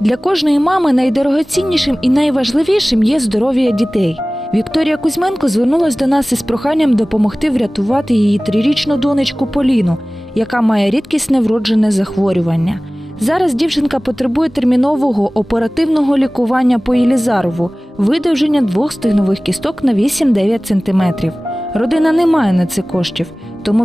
Для кожної мами найдорогоціннішим і найважливішим є здоров'я дітей. Вікторія Кузьменко звернулась до нас із проханням допомогти врятувати її трирічну донечку Поліну, яка має рідкісне вроджене захворювання. Зараз дівчинка потребує термінового оперативного лікування по Єлізарову, видовження двох стигнових кісток на 8-9 см. Родина не має на це коштів, тому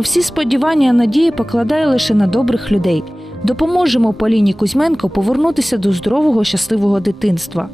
всі сподівання і надії покладає лише на добрих людей. Допоможемо Поліні Кузьменко повернутися до здорового щасливого дитинства.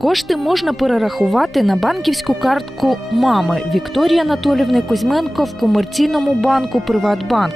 Кошти можна перерахувати на банківську картку мами Вікторії Анатолівни Кузьменко в комерційному банку Приватбанк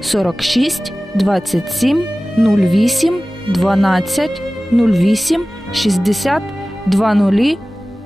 46 27 08 12 08 60 20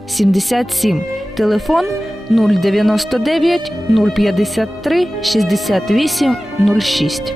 77. Телефон 099 053 68 06.